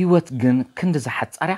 ህይወት ግን ክንዲ ዝሓፃርያ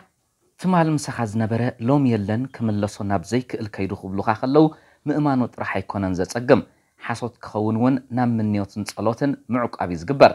ትማል ምሳኻ ዝነበረ ሎሚ የለን ክምለሶ ናብ ዘይክእል ከይዱ ክብሉኻ ከለዉ ምእማኑ ጥራሕ ኣይኮነን ዘጸግም ሓሶት ክኸውን እውን ናብ ምንዮትን ጸሎትን ምዕቋብ እዩ ዝግበር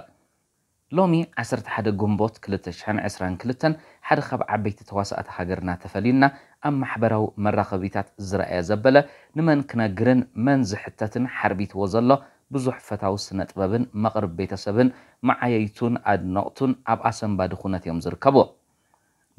ሎሚ 11 ጉንቦት 222 ሓደ ካብ ዓበይቲ ተዋሳእቲ ሃገርና ተፈልዩና ኣብ ማሕበራዊ መራኸቢታት ዝረአየ ዘበለ ንመን ክነግርን መን ዝሕተትን ሓርቢትዎ ዘሎ ብዙሕ ፈታዊ ስነ ጥበብን መቕርብ ቤተሰብን መዓየይቱን ኣድነቕቱን ኣብ ኣሰንባዲ ኩነት እዮም ዝርከቦ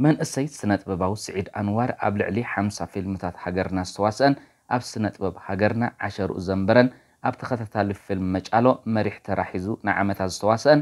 መንእሰይ ስነ ጥበባዊ ስዒድ ኣንዋር ኣብ ልዕሊ 50 ፊልምታት ሃገርና ዝተዋስአን ኣብ ስነ ጥበብ ሃገርና ዓሸርኡ ዘንበረን ኣብ ተኸታታሊ ፊልም መጫሎ መሪሕ ተራ ሒዙ ንዓመታት ዝተዋስአን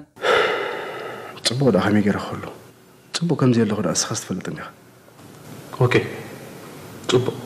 ፅቡቅ ዳ ከመይ ገይረ ከሎ ፅቡቅ ከምዚ ኣለኹ ዳ እስኻ ዝትፈልጥኒ ኢኻ ኦኬ ፅቡቅ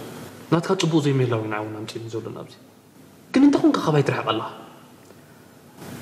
ናትካ ፅቡቅ ዘይምህላዊ ንዓውን ኣምፂኒ ዘሎና ኣብዚ ግን እንታይ ኮንካ ካባይ ትርሕቕ ኣለኻ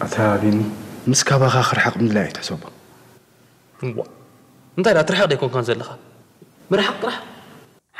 ኣታ ቢኒ ምስ ካባኻ ክርሓቕ ምድላይ እዩ ትሕሰቦ ዋ እንታይ ዳ ትርሕቕ ደይኮንካን ዘለኻ ምርሓቕ ጥራሕ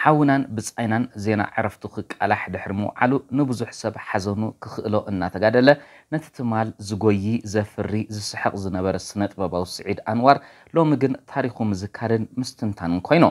ሓውናን ብፃይናን ዜና ዕረፍቱ ክቃላሕ ድሕሪ ምውዓሉ ንብዙሕ ሰብ ሓዘኑ ክኽእሎ እናተጋደለ ነቲ ትማል ዝጎይ ዘፍሪ ዝስሕቕ ዝነበረ ስነ ጥበባዊ ስዒድ ኣንዋር ሎሚ ግን ታሪኹ ምዝካርን ምስትንታንን ኮይኑ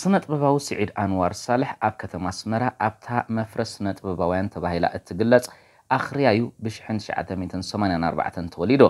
ስነ ጥበባዊ ስዒድ ኣንዋር ሳልሕ ኣብ ከተማ ኣስመራ ኣብታ መፍረስ ስነ ጥበባውያን ተባሂላ እትግለጽ ኣኽርያዩ ብ1984 ተወሊዶ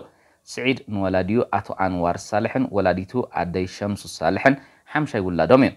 ስዒድ ንወላድዩ ኣቶ ኣንዋር ሳልሕን ወላዲቱ ኣደይ ሸምሱ ሳልሕን ሓምሻይ ውላዶም እዮም።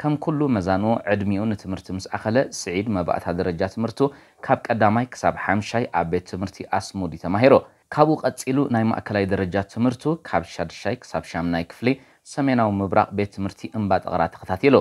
ከም ኩሉ መዛንኡ ዕድሚኡ ንትምህርቲ ምስ ኣኸለ ስዒድ መባእታ ደረጃ ትምህርቱ ካብ ቀዳማይ ክሳብ ሓምሻይ ኣብ ቤት ትምህርቲ ኣስሙዲ ተማሂሮ ካብኡ ቀፂሉ ናይ ማእከላይ ደረጃ ትምህርቱ ካብ ሻድሻይ ክሳብ ሻምናይ ክፍሊ ሰሜናዊ ምብራቕ ቤት ትምህርቲ እምባ ጠቕራ ተኸታቲሉ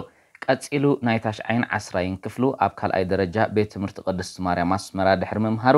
ቀፂሉ ናይ ታሽዓይን ዓስራይን ክፍሉ ኣብ ካልኣይ ደረጃ ቤት ትምህርቲ ቅድስቲ ማርያም ኣስመራ ድሕሪ ምምሃሩ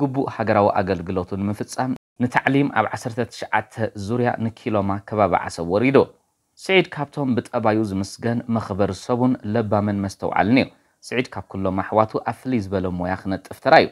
ግቡእ ሃገራዊ ኣገልግሎቱ ንምፍፃም ንታዕሊም ኣብ 19 ዙርያ ንኪሎማ ከባቢ ዓሰብ ወሪዱ። ስዒድ ካብቶም ብጠባዩ ዝምስገን መኽበሪ ሰቡን ለባምን መስተውዓልን እዩ። ስዒድ ካብ ኩሎም ኣሕዋቱ ኣብ ፍልይ ዝበለ ሞያ ክነጥፍ ተራ እዩ።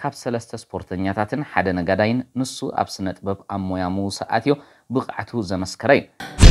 ካብ ሰለስተ ስፖርተኛታትን ሓደ ነጋዳይን ንሱ ኣብ ስነ ጥበብ ኣብ ሞያ ምውሳእ ኣትዮ ብቕዓቱ ዘመስከረ እዩ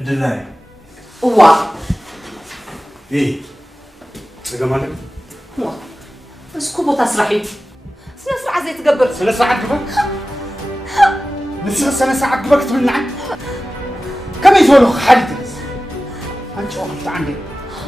بدلناي وا إيه تجمالك وا اسكو بوتا سرحي سنة سرعة زي تقبل سنة سرعة عقبك نسنة سنة سرعة عقبك تمنع كم يزولو حالي تنس انت وقفت عندي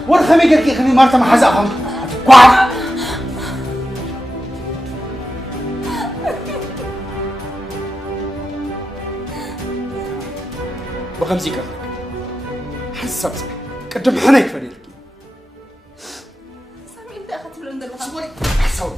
ورخمي قلت خمي مرتا ما حزقهم اتقعد وخمسي كفر سبسب قدم حنا يكفل يلقي سامي إنت أخذت له عند الغرب حسوي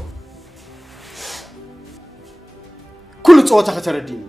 كل صوتها خترديني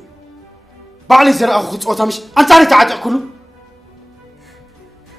بعلي زر أخو صوتها مش أنت عارف تعاد كله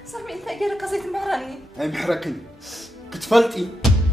سامي إنت غير قصيت مهرني أي محركني كتفلتي.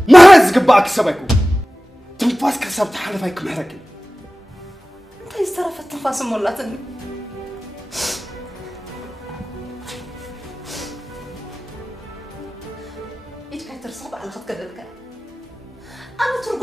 محرز قبعك سبايكو. تنفاسك حساب تحلف هيك محركني انت يسترفت تنفاس مولاتني؟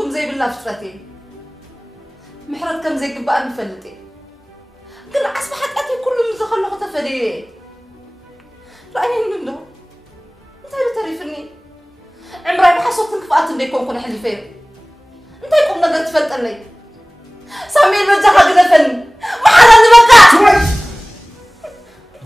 ኣነ ትርጉም ዘይብላ ፍጥረት እየ ምሕረት ከም ዘይግባእ ንፈልጥ እየ ግን ዓስቢ ሓጢኣተይ ኩሉ ምዝ ከለኹ ተፈለየ እየ ረኣየኒ ኣሎ እንታይ ዶ ተሪፍኒ ዕምራይ ብሓሶትን ክፍኣትን ደይኮንኩን ኣሕሊፈ እየ እንታይ ቁም ነገር ትፈልጠለይ ሳሙኤል በጃኻ ግደፈኒ መሓላ ንበቃ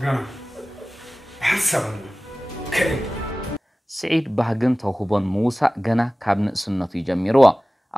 ገና ሓሳብ ኣሎ ከእድ ስዒድ ባህግን ተውህቦን ምውሳእ ገና ካብ ንእስነቱ ይጀሚርዎ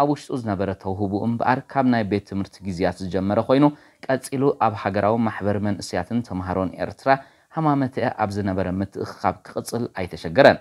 ኣብ ውሽጡ ዝነበረ ተውህቡ እምበኣር ካብ ናይ ቤት ትምህርቲ ግዜያት ዝጀመረ ኮይኑ ቀፂሉ ኣብ ሃገራዊ ማሕበር መንእስያትን ተምሃሮን ኤርትራ ሃማመትአ ኣብ ዝነበረ ምትእኽኻብ ክቕፅል ኣይተሸገረን።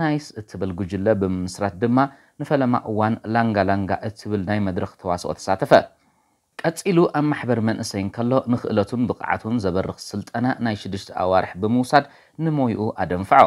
ናይስ እትብል ጉጅለ ብምምስራት ድማ ንፈለማ እዋን ላንጋላንጋ እትብል ናይ መድረክ ተዋስኦ ተሳተፈ። ቀፂሉ ኣብ ማሕበር መንእሰይ እንከሎ ንክእለቱን ብቕዓቱን ዘበርኽ ስልጠና ናይ ሽዱሽተ ኣዋርሕ ብምውሳድ ንሞይኡ ኣደንፍዖ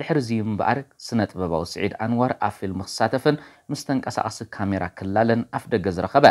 ድሕሪ እዚ እምበኣር ስነ ጥበባዊ ስዒድ ኣንዋር ኣብ ፊልሚ ክሳተፍን ምስ ተንቀሳቐሲ ካሜራ ክላለን ኣፍ ደገ ዝረኸበ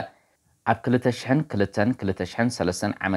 ኣብ 2002-2003 ዓ ም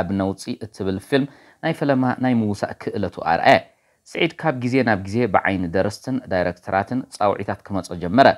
ኣብ ነውፂ እትብል ፊልም ናይ ፈለማ ናይ ምውሳእ ክእለቱ ኣርአየ ስዒድ ካብ ግዜ ናብ ግዜ ብዓይኒ ደረስትን ዳይረክተራትን ፃውዒታት ክመፆ ጀመረ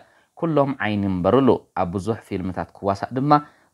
ኩሎም ዓይኒ እምበርሉ ኣብ ብዙሕ ፊልምታት ክዋሳእ ድማ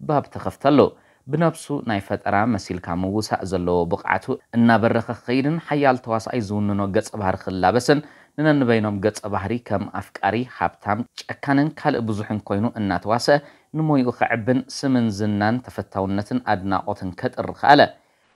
ባብ ተኸፍተሉ بنفسه ناي فترة مسيل كامووسا زلو بقعته إن برخ خير حيال تواسعي زون نوجت بحر خلابسن نن بينهم جت بحري كم أفكاري حبتام كانن كل بزحن كينو إن تواسع نمو يخعبن سمن زنان تفتاونتن أدنى قطن كتر خالة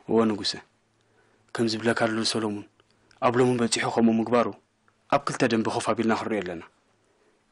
هو نقصه كم زبلا كارلو سولومون أبلومون بتيحو خمو مقبارو أبكل تدم بخوف أبيلنا حرية لنا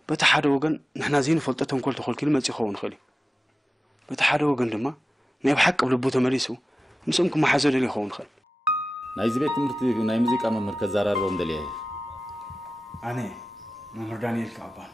بتحدوا وجن نحنا زين فلتتهم كل تخل كلمة يخون خلي بتحدوا وجن دما ናይ ብሓቂ ብልቡ ተመሊሱ ምስኦም ክመሓዘ ደልዩ ይኸውን ይኽእል ናይዚ ቤት ትምህርቲ ናይ ሙዚቃ መምህር ከዘራርቦም ደልየ ኣነ መምህር ዳንኤል ከኣባል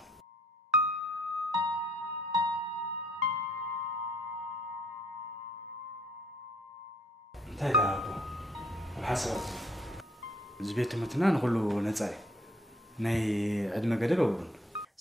እንታይ ዳ ኣቦ ኣብ ሓሳብ እዚ ቤት ትምህርትና ንኩሉ ነፃ እዩ ናይ ዕድመ ገደብ ኣብሉን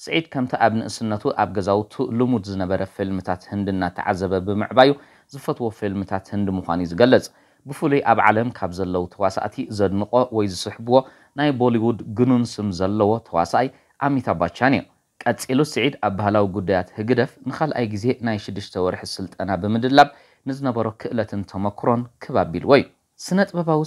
ስዒድ ከምቲ ኣብ ንእስነቱ ኣብ ገዛውቱ ልሙድ ዝነበረ ፊልምታት ህንዲ እናተዓዘበ ብምዕባዩ ዝፈትዎ ፊልምታት ህንዲ ምዃኑ እዩ ዝገለጽ ብፍሉይ ኣብ ዓለም ካብ ዘለው ተዋሳእቲ ዘድንቆ ወይ ዝስሕብዎ ናይ ቦሊውድ ግኑን ስም ዘለዎ ተዋሳኣይ ኣሚታብ ባቻን እዩ ቀፂሉ ስዒድ ኣብ ባህላዊ ጉዳያት ህግደፍ ንኻልኣይ ግዜ ናይ ሽዱሽተ ወርሒ ስልጠና ብምድላብ ንዝነበሮ ክእለትን ተመክሮን ክባቢልዎ እዩ ስነ ጥበባዊ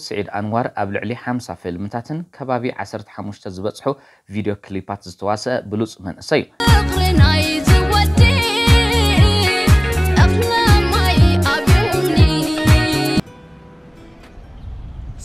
ስዒድ ኣንዋር ኣብ ልዕሊ 50 ፊልምታትን ከባቢ 15 ዝበፅሑ ቪድዮ ክሊፓት ዝተዋስአ ብሉፅ መንእሰይ እዩ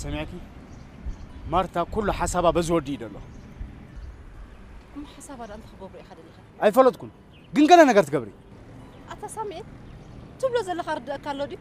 ሰሚዕኪ ማርታ ኩሉ ሓሳባ በዚ ወዲ እዩ ደሎ እሞ ሓሳባ ዳ እንተክገብሩ ኢኻ ደሊኻ ኣይፈለጥኩን ግን ገለ ነገር ትገብሪ ኣታ ሳምዒት ትብሎ ዘለካ ርድአካ ኣሎ ድዩ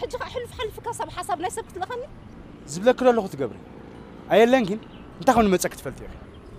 ሕጂ ከዓ ሕልፍ ሓልፍካ ሰብ ሓሳብ ናይ ሰብ ክትለኸኒ ዝብለክ ዘለኹ ትገብሪ ኣየለን ግን እንታይ ከም ንመፀ ክትፈልጥ ኢኺ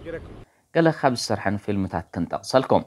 ይረክብ ገለ ካብ ዝሰርሐን ፊልምታት ክንጠቕሰልኩም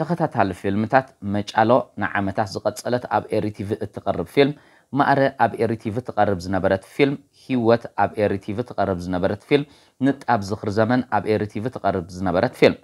ተኸታታሊ ፊልምታት መጫሎ ንዓመታት ዝቐፀለት ኣብ ኤሪቲቪ እትቐርብ ፊልም ማእረ ኣብ ኤሪቲቪ ትቐርብ ዝነበረት ፊልም ሂወት ኣብ ኤሪቲቪ ትቐርብ ዝነበረት ፊልም ንጣብ ዝኽሪ ዘመን ኣብ ኤሪቲቪ ትቐርብ ዝነበረት ፊልም።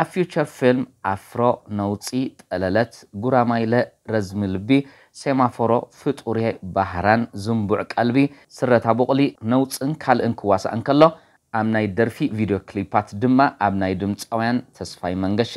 ኣብ ፊውቸር ፊልም ኣፍሮ ነውፂ ጠለለት ጉራማይለ ረዝሚ ልቢ ሴማፎሮ ፍጡሬ ባህራን ዝንቡዕ ቀልቢ ስረታ ቡቕሊ ነውፅን ካልእን ክዋሳእ እንከሎ። ኣብ ናይ ደርፊ ቪድዮ ክሊፓት ድማ ኣብ ናይ ድምፃውያን ተስፋይ መንገሻ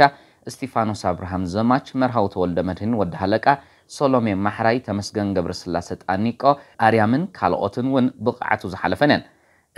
እስጢፋኖስ ኣብርሃም ዘማች መርሃዊ ተወልደ መድህን ወዲ ሃለቃ ሶሎሜ ማሕራይ ተመስገን ገብረስላሴ ጣኒቆ ኣርያምን ካልኦትን እውን ብቕዓቱ ዝሓለፈን እየን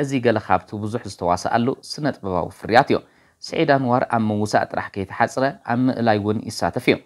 እዚ ገለ ካብቲ ብዙሕ ዝተዋስኣሉ ስነ ጥበባዊ ፍርያት እዩ ስዒድ ኣንዋር ኣብ ምውሳእ ጥራሕ ከይተሓፅረ ኣብ ምእላይ እውን ይሳተፍ እዩ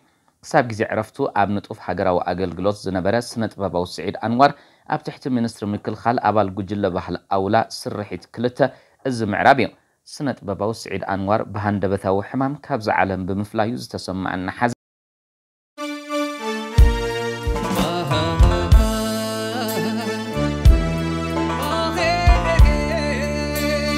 ክሳብ ግዜ ዕረፍቱ ኣብ ንጡፍ ሃገራዊ ኣገልግሎት ዝነበረ ስነ ጥበባዊ ስዒድ ኣንዋር ኣብ ትሕቲ ሚኒስትሪ ምክልኻል ኣባል ጉጅለ ባህሊ ኣውላ ስርሒት ክልተ እዚ ምዕራብ እዩ ስነ ጥበባዊ ስዒድ ኣንዋር ብሃንደበታዊ ሕማም ካብዚ ዓለም ብምፍላዩ ዝተሰማዐና ሓዘን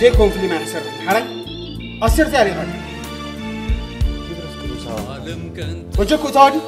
زي كونفلي ما حسر حرق أسر تاريخ وجهك وتادي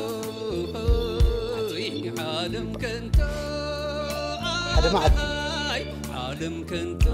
هذا ما عاد.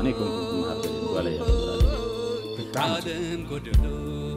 أنا كنت مهبل ولا يا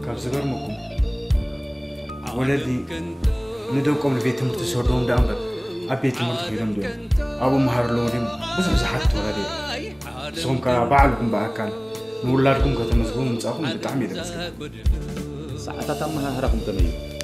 كان زغر مكم ولدي ندوكم لبيت مرت سردون دامبر. أبيت مرت كيرم ديو. أبو مهر لوديم. بس بس حتى ولدي. ንስኹም ከ ባዕልኩም ብኣካል ንውላድኩም ከተመዝግቡ ምምፃእኩም ብጣዕሚ እየ ደመስግን ሰዓታት ኣመሃህራኩም ከመይ እዩ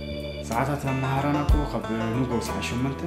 ሰዓታት ኣመሃራና እኮ ካብ ንጎ ሰዓ ሸመንተ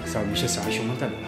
ክሳብ ምሸት ሰዓ ሸመንተ ኣለና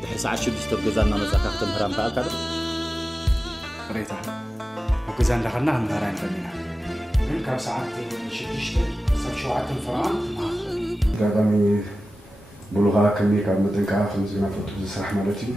ድሕሪ ሰዓት ሽዱሽተ ኣብ ገዛ እናመፃእካ ክተምህራ ምከኣልካ ዶ ቅሬታ ኣብ ገዛ እንዳኸድና ክንምህራ ንኽእል ኢና ግን ካብ ሰዓት ሽዱሽተ ክሳብ ሸውዓተ ፍርቓን ኣጋጣሚ ብሉኻ ከመይ ካብ መጠንካ ከምዚ ናፈቱ ዝስራሕ ማለት እዩ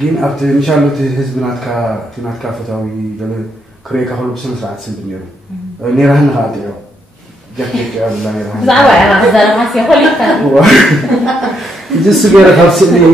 ግን ኣብቲ ምሻሎ እቲ ህዝቢ ናትካ እቲ ናትካ ፈታዊ ገለ ክርእካ ከሎ ብስነ ስርዓት ስንብድ ነይሩ ነራህኒ ከዓ ጥዮ ጃኬት ብላ ነራህኒ ብዛዕባ ዕራ ክዛረብ ሓሲበ ኮሊካ ጅስ ገይረ ካብ ስእሊ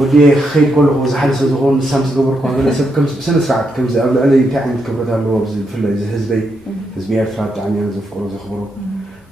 ወዲ ክኸይድ ከለኹ ዝሓለሰ ዝኸውን ንሳ ምስ ገበርኩ ገለ ሰብ ከም ብስነ ስርዓት ከምዚ ኣብ ልዕሊ እንታይ ዓይነት ክብረት ኣለዎ ኣብዚ ብፍላይ እዚ ህዝበይ ህዝቢ ኤርትራ ብጣዕሚ እያ ዘፍቅሮ ዘኽብሮ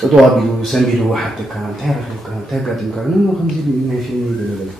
ጠጠው ኣቢሉ ሰንቢዱ ሓተካ እንታይ ረኺብካ እንታይ ኣጋጢምካ ን ከምዚ ናይ ፊልም ገለ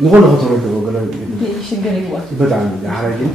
نقول له ترى بدو قال لي شقري وقت بدع من العراقي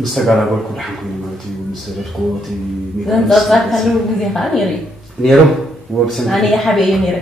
مستقر أقول لكم الحمد لله مالتي ومسيرة قوتي ميرا انت أصلا حلو بوزي خاميري نيرو هو بسنة أنا يا حبيبي نيرو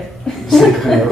بسنة خاميرو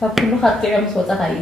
كاب كله خاطي يوم صوت اخايي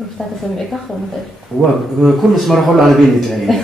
رفتا تسمعك اخو مثلا هو كل اسم راح أقول على بيني تاني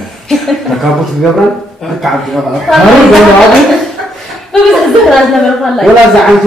كابوت في قبران اركع في قبران ወላዛ አንተ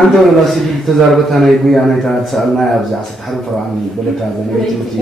አንተ ወላሲ ተዛርበታ ናይ ጉያ ናይ ተናትሰአልና ኣብዛ 14 ረብዓን በለካ ዘነገ ትምህርቲ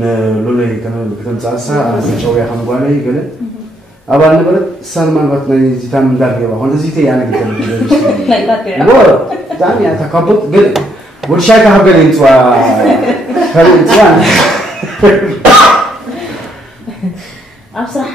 ንሎለይ ከተምፃእሳ ኣነ ጨውያ ከም ጓለይ ገለ ኣባል ነበረት እሳ ምናልባት ናይ ዚታን እንዳልገባ ኮን እዚ ተይ ኣነ ብጣዕሚ እያ ተካቦት ገለ ወድሻይካ ካብ ገለ ይምፅዋ ካልእ ይምፅዋ ኣብ ስራሕ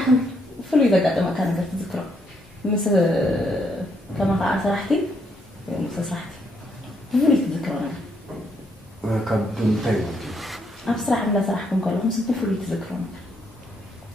ፍሉይ ዘጋጥመካ ነገር ትዝክሮ ምስ ከማ ከዓ ስራሕቲ ወይ ምስ ስራሕቲ ብፍሉይ ትዝክሮ ነገር كب متى ኣብ ስራሕ እንዳስራሕኩም ከለኹም ስ ብፍሉይ ትዝክሮ ነገር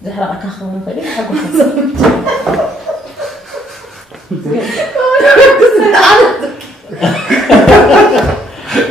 ዘሕረቐካ ክኸውን ይኽእል እዩ ሓጎስ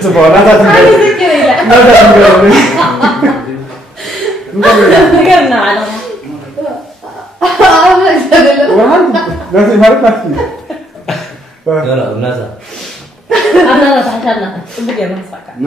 تبغى لا تنقل ዝክር ኢለ لا تنقل ነገርና ዓለማ والله لازم لا لا يلا لا أنا لا لا بدي لا لا لا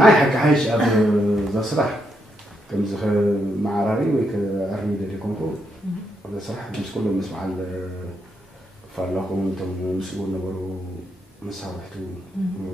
لا لا لا كم زخ مع راري ويك أرمي لا كونكو. لا مش كلهم لا لا أنتم مسؤول نبرو لا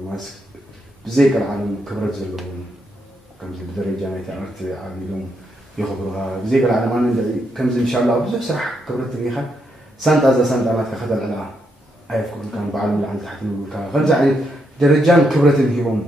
ماسك بزيكر عالم كبرت زلهم كم بدرجة نايت تعرفت عاملهم يخبروها. بزيكر عالم أنا كم إن شاء الله بزح سرح كبرت ريحة. ሳንጣ እዛ ሳንጣ ናትካ ከተልዕላ ኣየፍቅዱልካን በዓል ምልዓን ታሕቲ ይብሉካ ከምዚ ዓይነት ደረጃን ክብረትን ሂቦም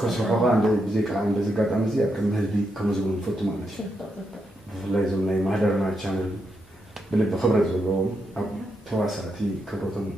ከስርሑካ ብዘይከ በዚ ኣጋጣሚ እዚ ኣብ ቅድሚ ህዝቢ ከምዝውን ይፈቱ ማለት እዩ ብፍላይ እዞም ናይ ማህደርና ቻነል ብልቢ ክብረት ዘለዎም ኣብ ተዋሳእቲ ክብረቶም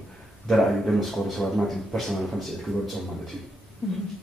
ደረኣዩ ደመስከሩ ሰባት ማለት እዩ ፐርሰናል ከምስዒት ክገልፆም ማለት እዩ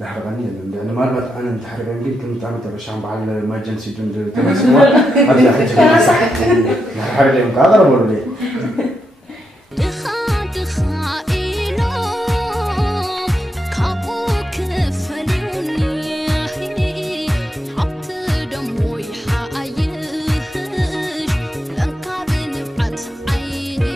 دحرغانية لأن مرة أنا دحرغان قلت كنت أنا ترى شام على ما جنسي جند ترى سوا أطلع كتير صح دحرغان مقادر ولا ليه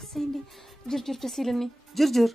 ክሰይኒ ጅርጅር ደስ ይብለኒ ጅርጅር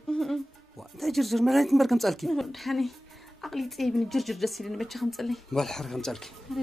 እንታይ ጅርጅር መድሃኒት እምበር ከም ጸልኪ ድሓነይ ዓቕሊ ፀይብኒ ጅርጅር ደስ ይብለኒ በቻ ከምፀለይ ባልሓር ከም ጸልኪ ኣረ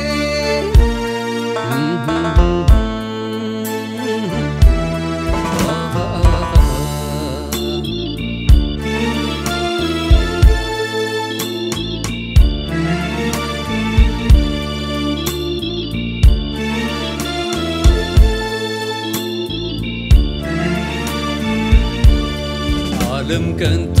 عالمك انت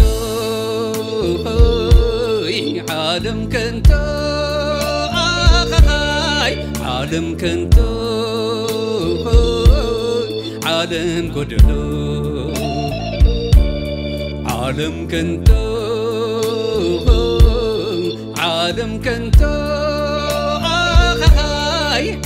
عالمك انت عالمك انت عالم قدلو عالمك انت عالمك انت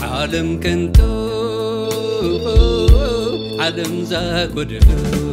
عالمك انت عالم ذا قدلو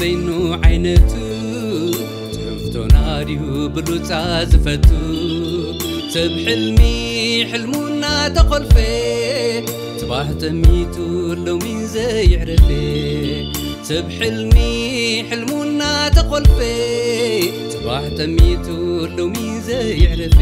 بينو عينتو تفتو ناريو تبحلمي ሕልሙ እናተቖልፈ ጽባሕ ተሚቱ ሎሚ ዘይዕረፈ ሰብ ሕልሚ ሕልሙ እናተቖልፈ ጽባሕ ተሚቱ ሎሚ ዘይዕረፈ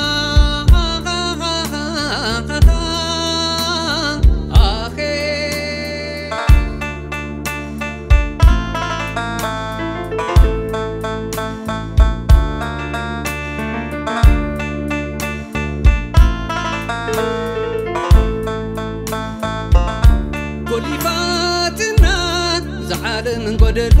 ዝዓለም እንጎደሎ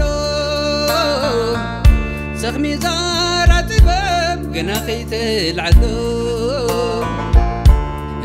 ሰኽሚ ዛራ ጥበብ ገና ከይተልዓሎ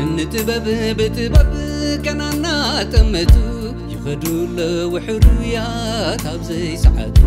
እንጥበብ ብጥበብ ገና እናጠመቱ ይኸዱ ኣለዉ ሕሩያት ኣብ ዘይሰዓቱ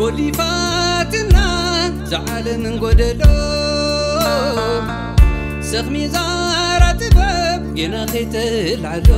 ጎሊፋትና ዝዓለም እንጎደሎ ሰኽሚ ዛራ ጥበብ ገና ከይተልዓሎ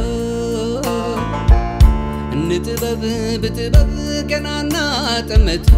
እንጥበብ ብጥበብ ገና እናጠመቱ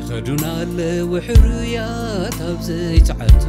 ይኸዱና ኣለዉ ሕሩያት ኣብ ዘይሰዓቱ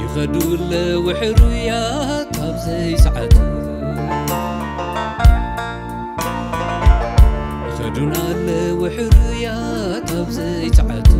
ይኸዱ ኣለዉ ሕሩያት ኣብ ዘይሰዓቱ ይኸዱና ኣለዉ ሕሩያት ኣብ ዘይሰዓቱ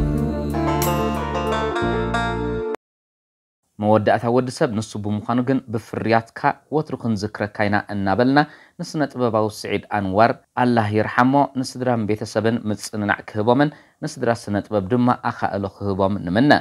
መወዳእታ ወዲ ሰብ ንሱ ብምዃኑ ግን ብፍርያትካ ወትሩ ክንዝክረካ ኢና እናበልና ንስነ ጥበባዊ ስዒድ ኣንዋር ኣላህ ይርሓሞ ንስድራን ቤተሰብን ምፅንናዕ ክህቦምን ንስድራ ስነ ጥበብ ድማ ኣኻእሎ ክህቦም ንምነ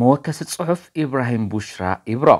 መወከሲ ጽሑፍ ኢብራሂም ቡሽራ ይብሮ